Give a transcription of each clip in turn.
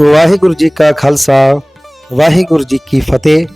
ਵਾਹਿਗੁਰੂ ਜੀ ਕਾ ਖਾਲਸਾ, ਵਾਹਿਗੁਰੂ ਜੀ ਕੀ ਫਤਿਹ।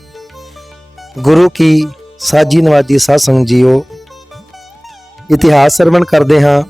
ਗੁਰੂ ਕੀ ਸਾਜੀ ਨਵਾਜੀ ਸਾਧ ਸੰਗਤ ਜੀਓ। ਇਤਿਹਾਸ ਸਰਵਣ ਕਰਦੇ ਹਾਂ।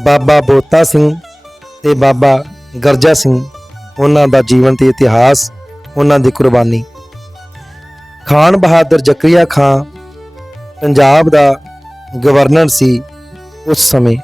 ਬਾਬਾ ਬੋਤਾ ਸਿੰਘ ਤੇ ਬਾਬਾ ਗਰਜਾ ਸਿੰਘ, ਉਹਨਾਂ ਦਾ ਜੀਵਨ ਤੇ ਇਤਿਹਾਸ, ਉਹਨਾਂ ਦੀ ਕੁਰਬਾਨੀ। ਖਾਨ ਬਹਾਦਰ ਜ਼ਕਰੀਆ ਖਾਨ, ਪੰਜਾਬ ਦਾ ਗਵਰਨਰ ਸੀ ਉਸ ਸਮੇਂ।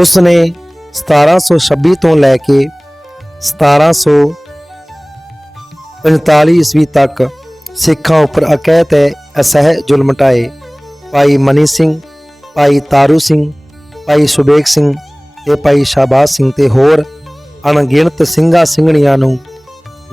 ਉਸ ਨੇ 1726 ਤੋਂ ਲੈ ਕੇ 1745 ਈਸਵੀ ਤੱਕ ਸਿੱਖਾਂ ਉੱਪਰ ਅਕੈਤ ਹੈ ਅਸਹਿ ਜ਼ੁਲਮ ਢਾਏ ਭਾਈ ਮਨੀ ਸਿੰਘ, ਭਾਈ ਤਾਰੂ ਸਿੰਘ, ਭਾਈ ਸੁਬੇਗ ਸਿੰਘ ਤੇ ਭਾਈ ਸ਼ਾਬਾਜ਼ ਸਿੰਘ ਤੇ ਹੋਰ ਅਣਗਿਣਤ ਸਿੰਘਾਂ ਸਿੰਘਣੀਆਂ ਨੂੰ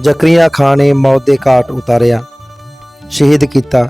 ਜ਼ਕਰੀਆ ਖਾਨ ਨੇ ਮੌਤ ਦੇ ਘਾਟ ਉਤਾਰਿਆ, ਸ਼ਹੀਦ ਕੀਤਾ।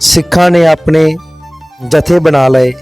ਸਿੱਖਾਂ ਨੇ ਆਪਣੇ ਜਥੇ ਬਣਾ ਲਏ।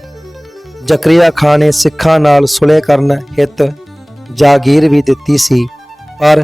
ਜ਼ਕਰੀਆ ਖਾਨ ਨੇ ਸਿੱਖਾਂ ਨਾਲ ਸੁਲਹ ਕਰਨ ਹਿੱਤ ਜਾਗੀਰ ਵੀ ਦਿੱਤੀ ਸੀ, ਪਰ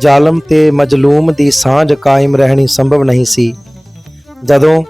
ਜ਼ਾਲਮ ਤੇ ਮਜਲੂਮ ਦੀ ਸਾਂਝ ਕਾਇਮ ਰਹਿਣੀ ਸੰਭਵ ਨਹੀਂ ਸੀ। ਜਦੋਂ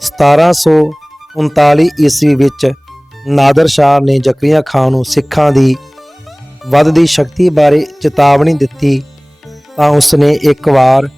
1739 ਈਸਵੀ ਵਿੱਚ ਨਾਦਰ ਸ਼ਾਹ ਨੇ ਜ਼ਕਰੀਆ ਖਾਨ ਨੂੰ ਸਿੱਖਾਂ ਦੀ ਵੱਧਦੀ ਸ਼ਕਤੀ ਬਾਰੇ ਚੇਤਾਵਨੀ ਦਿੱਤੀ, ਤਾਂ ਉਸਨੇ ਇੱਕ ਵਾਰ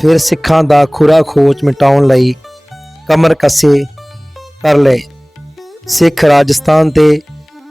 ਫਿਰ ਸਿੱਖਾਂ ਦਾ ਖੁਰਾ ਖੋਚ ਮਿਟਾਉਣ ਲਈ ਕਮਰ ਕੱਸੇ ਕਰ ਲਏ। ਸਿੱਖ ਰਾਜਸਥਾਨ ਤੇ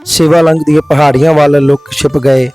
ਸ਼ਿਵਾਲੰਗ ਦੀਆਂ ਪਹਾੜੀਆਂ ਵੱਲ ਲੁੱਕ ਛਿਪ ਗਏ।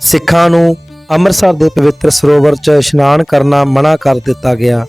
ਸਿੱਖਾਂ ਨੂੰ ਅੰਮ੍ਰਿਤਸਰ ਦੇ ਪਵਿੱਤਰ ਸਰੋਵਰ 'ਚ ਇਸ਼ਨਾਨ ਕਰਨਾ ਮਨਾ ਕਰ ਦਿੱਤਾ ਗਿਆ।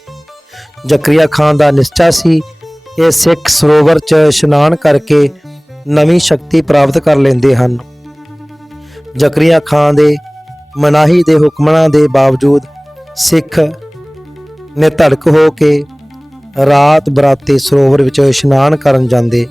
ਜ਼ਕਰੀਆ ਖਾਨ ਦਾ ਨਿਸ਼ਚਾ ਸੀ, ਇਹ ਸਿੱਖ ਸਰੋਵਰ 'ਚ ਇਸ਼ਨਾਨ ਕਰਕੇ ਨਵੀਂ ਸ਼ਕਤੀ ਪ੍ਰਾਪਤ ਕਰ ਲੈਂਦੇ ਹਨ। ਜ਼ਕਰੀਆ ਖਾਨ ਦੇ ਮਨਾਹੀ ਦੇ ਹੁਕਮਾਂ ਦੇ ਬਾਵਜੂਦ ਸਿੱਖ ਨੇ ਧੜਕ ਹੋ ਕੇ ਰਾਤ ਬਰਾਤੇ ਸਰੋਵਰ ਵਿੱਚ ਇਸ਼ਨਾਨ ਕਰਨ ਜਾਂਦੇ।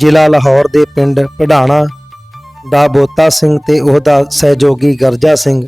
ਜ਼ਿਲ੍ਹਾ ਲਾਹੌਰ ਦੇ ਪਿੰਡ ਪੜਾਣਾ ਦਾ ਬੋਤਾ ਸਿੰਘ ਤੇ ਉਹਦਾ ਸਹਿਯੋਗੀ ਗਰਜਾ ਸਿੰਘ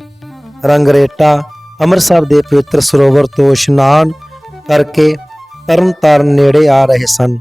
ਰੰਗਰੇਟਾ ਅੰਮ੍ਰਿਤਸਰ ਦੇ ਪਵਿੱਤਰ ਸਰੋਵਰ ਤੋਂ ਇਸ਼ਨਾਨ ਕਰਕੇ ਤਰਨਤਾਰਨ ਨੇੜੇ ਆ ਰਹੇ ਸਨ।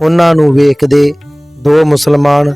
ਉਹਨਾਂ ਨੂੰ ਵੇਖਦੇ ਦੋ ਮੁਸਲਮਾਨ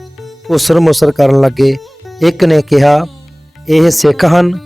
ਉਸਰ ਮੁਸਰ ਕਰਨ ਲੱਗੇ। ਇੱਕ ਨੇ ਕਿਹਾ, ਇਹ ਸਿੱਖ ਹਨ।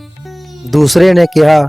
ਦੂਸਰੇ ਨੇ ਕਿਹਾ,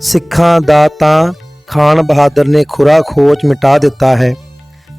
ਸਿੱਖਾਂ ਦਾ ਤਾਂ ਖਾਨ ਬਹਾਦਰ ਨੇ ਖੁਰਾ ਖੋਚ ਮਿਟਾ ਦਿੱਤਾ ਹੈ।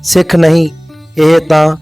ਸਿੱਖ ਨਹੀਂ, ਇਹ ਤਾਂ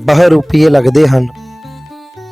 ਬਹਰੂਪੀਏ ਲੱਗਦੇ ਹਨ।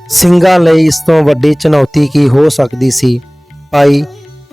ਸਿੰਘਾਂ ਲਈ ਇਸ ਤੋਂ ਵੱਡੀ ਚੁਣੌਤੀ ਕੀ ਹੋ ਸਕਦੀ ਸੀ? ਭਾਈ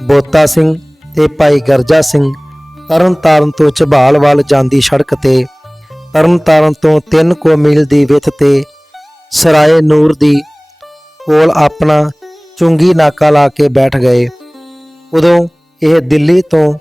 ਬੋਤਾ ਸਿੰਘ ਤੇ ਭਾਈ ਗਰਜਾ ਸਿੰਘ ਤਰਨਤਾਰਨ ਤੋਂ ਝਬਾਲ ਵੱਲ ਜਾਂਦੀ ਸੜਕ ਤੇ, ਤਰਨਤਾਰਨ ਤੋਂ 3 ਕੋ ਮੀਲ ਦੀ ਵਿੱਥ ਤੇ ਸਰਾਏ ਨੂਰ ਦੀ ਕੋਲ ਆਪਣਾ ਚੁੰਗੀ ਨਾਕਾ ਲਾ ਕੇ ਬੈਠ ਗਏ। ਉਦੋਂ ਇਹ ਦਿੱਲੀ ਤੋਂ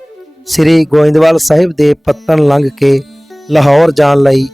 ਸ੍ਰੀ ਗੋਇੰਦਵਾਲ ਸਾਹਿਬ ਦੇ ਪੱਤਨ ਲੰਘ ਕੇ ਲਾਹੌਰ ਜਾਣ ਲਈ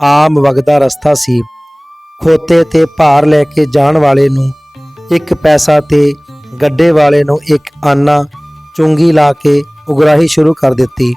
ਆਮ ਵਗਦਾ ਰਸਤਾ ਸੀ। ਖੋਤੇ ਤੇ ਭਾਰ ਲੈ ਕੇ ਜਾਣ ਵਾਲੇ ਨੂੰ ਇੱਕ ਪੈਸਾ ਤੇ ਗੱਡੇ ਵਾਲੇ ਨੂੰ ਇੱਕ ਆਨਾ ਚੁੰਗੀ ਲਾ ਕੇ ਉਗਰਾਹੀ ਸ਼ੁਰੂ ਕਰ ਦਿੱਤੀ।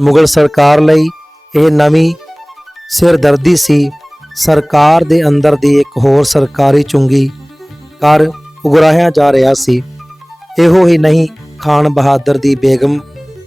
ਮੁਗਲ ਸਰਕਾਰ ਲਈ ਇਹ ਨਵੀਂ ਸਿਰਦਰਦੀ ਸੀ। ਸਰਕਾਰ ਦੇ ਅੰਦਰ ਦੀ ਇੱਕ ਹੋਰ ਸਰਕਾਰੀ ਚੁੰਗੀ ਕਰ ਉਗਰਾਹਿਆ ਜਾ ਰਿਹਾ ਸੀ। ਇਹੋ ਹੀ ਨਹੀਂ, ਖਾਨ ਬਹਾਦਰ ਦੀ ਬੇਗਮ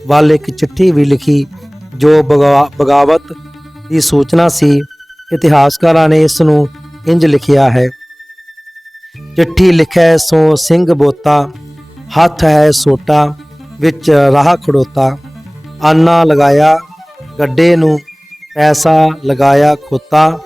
ਵੱਲ ਇੱਕ ਚਿੱਠੀ ਵੀ ਲਿਖੀ, ਜੋ ਬਗਾ- ਬਗਾਵਤ ਦੀ ਸੂਚਨਾ ਸੀ। ਇਤਿਹਾਸਕਾਰਾਂ ਨੇ ਇਸ ਨੂੰ ਇੰਜ ਲਿਖਿਆ ਹੈ, ਚਿੱਠੀ ਲਿਖੈ ਸੋ ਸਿੰਘ ਬੋਤਾ, ਹੱਥ ਹੈ ਸੋਟਾ, ਵਿੱਚ ਰਾਹ ਖੜੋਤਾ। ਆਨਾ ਲਗਾਇਆ, ਗੱਡੇ ਨੂੰ ਪੈਸਾ ਲਗਾਇਆ ਖੋਤਾ।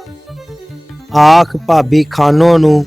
ਆਖ ਭਾਬੀ ਖਾਨੋ ਨੂੰ,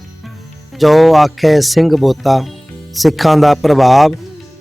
ਜੋ ਆਖੇ ਸਿੰਘ ਬੋਤਾ। ਸਿੱਖਾਂ ਦਾ ਪ੍ਰਭਾਵ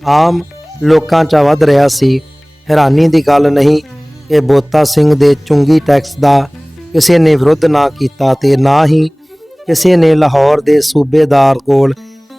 ਆਮ ਲੋਕਾਂ 'ਚ ਵੱਧ ਰਿਹਾ ਸੀ। ਹੈਰਾਨੀ ਦੀ ਗੱਲ ਨਹੀਂ ਕਿ ਬੋਤਾ ਸਿੰਘ ਦੇ ਚੁੰਗੀ ਟੈਕਸ ਦਾ ਕਿਸੇ ਨੇ ਵਿਰੋਧ ਨਾ ਕੀਤਾ ਤੇ ਨਾ ਹੀ ਕਿਸੇ ਨੇ ਲਾਹੌਰ ਦੇ ਸੂਬੇਦਾਰ ਕੋਲ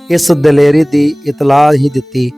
ਇਸ ਦਲੇਰੀ ਦੀ ਇਤਲਾਹ ਹੀ ਦਿੱਤੀ।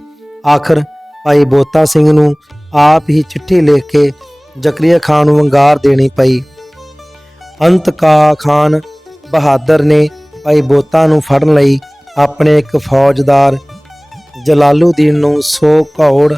ਆਖਰ ਭਾਈ ਬੋਤਾ ਸਿੰਘ ਨੂੰ ਆਪ ਹੀ ਚਿੱਠੀ ਲਿਖ ਕੇ ਜ਼ਕਰੀਆ ਖਾਨ ਨੂੰ ਵੰਗਾਰ ਦੇਣੀ ਪਈ। ਅੰਤ ਕਾ ਖਾਨ ਬਹਾਦਰ ਨੇ ਭਾਈ ਬੋਤਾ ਨੂੰ ਫੜਨ ਲਈ ਆਪਣੇ ਇੱਕ ਫੌਜਦਾਰ ਜਲਾਲੂਦੀਨ ਨੂੰ 100 ਘੋੜ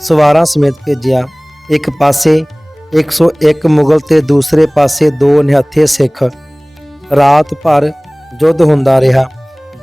ਸਵਾਰਾਂ ਸਮੇਤ ਭੇਜਿਆ। ਇੱਕ ਪਾਸੇ 101 ਮੁਗਲ ਤੇ ਦੂਸਰੇ ਪਾਸੇ ਦੋ ਨਿਹੱਥੇ ਸਿੱਖ। ਰਾਤ ਭਰ ਯੁੱਧ ਹੁੰਦਾ ਰਿਹਾ,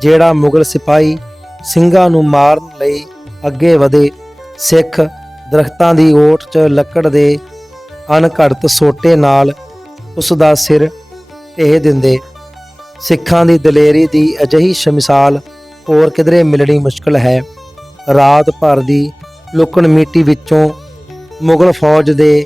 ਜਿਹੜਾ ਮੁਗਲ ਸਿਪਾਹੀ ਸਿੰਘਾਂ ਨੂੰ ਮਾਰਨ ਲਈ ਅੱਗੇ ਵਧੇ। ਸਿੱਖ ਦਰਖਤਾਂ ਦੀ ਓਟ 'ਚ ਲੱਕੜ ਦੇ ਅਣਘੜਤ ਸੋਟੇ ਨਾਲ ਉਸ ਦਾ ਸਿਰ ਢੇਹ ਦਿੰਦੇ। ਸਿੱਖਾਂ ਦੀ ਦਲੇਰੀ ਦੀ ਅਜਿਹੀ ਸ਼ਮਿਸਾਲ ਹੋਰ ਕਿਧਰੇ ਮਿਲਣੀ ਮੁਸ਼ਕਲ ਹੈ। ਰਾਤ ਭਰ ਦੀ ਲੁਕਣ ਮੀਟੀ ਵਿੱਚੋਂ ਮੁਗਲ ਫੌਜ ਦੇ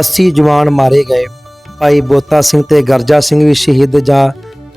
80 ਜਵਾਨ ਮਾਰੇ ਗਏ। ਭਾਈ ਬੋਤਾ ਸਿੰਘ ਤੇ ਗਰਜਾ ਸਿੰਘ ਵੀ ਸ਼ਹੀਦ ਜਾਂ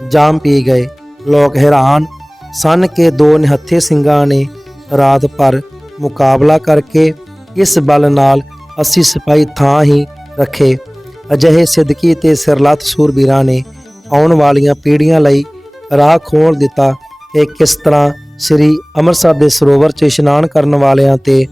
ਜਾਮ ਪੀ ਗਏ। ਲੋਕ ਹੈਰਾਨ ਸਨ ਕਿ ਦੋ ਨਿਹੱਥੇ ਸਿੰਘਾਂ ਨੇ ਰਾਤ ਭਰ ਮੁਕਾਬਲਾ ਕਰਕੇ ਇਸ ਬਲ ਨਾਲ 80 ਸਿਪਾਹੀ ਥਾਂ ਹੀ ਰੱਖੇ। ਅਜਿਹੇ ਸਿੱਧਕੀ ਤੇ ਸਿਰਲੱਥ ਸੂਰਬੀਰਾਂ ਨੇ ਆਉਣ ਵਾਲੀਆਂ ਪੀੜ੍ਹੀਆਂ ਲਈ ਰਾਹ ਖੋਲ ਦਿੱਤਾ ਕਿ ਕਿਸ ਤਰ੍ਹਾਂ ਸ੍ਰੀ ਅੰਮ੍ਰਿਤਸਰ ਦੇ ਸਰੋਵਰ 'ਚ ਇਸ਼ਨਾਨ ਕਰਨ ਵਾਲਿਆਂ ਤੇ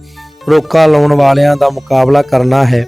ਰੋਕਾ ਲਾਉਣ ਵਾਲਿਆਂ ਦਾ ਮੁਕਾਬਲਾ ਕਰਨਾ ਹੈ।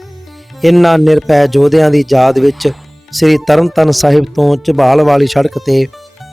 ਇਨ੍ਹਾਂ ਨਿਰਭੈ ਯੋਧਿਆਂ ਦੀ ਯਾਦ ਵਿੱਚ ਸ੍ਰੀ ਤਰਨਤਨ ਸਾਹਿਬ ਤੋਂ ਝਬਾਲ ਵਾਲੀ ਸੜਕ ਤੇ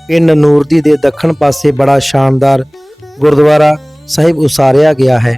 ਪਿੰਡ ਨੂਰਦੀ ਦੇ ਦੱਖਣ ਪਾਸੇ ਬੜਾ ਸ਼ਾਨਦਾਰ ਗੁਰਦੁਆਰਾ ਸਾਹਿਬ ਉਸਾਰਿਆ ਗਿਆ ਹੈ।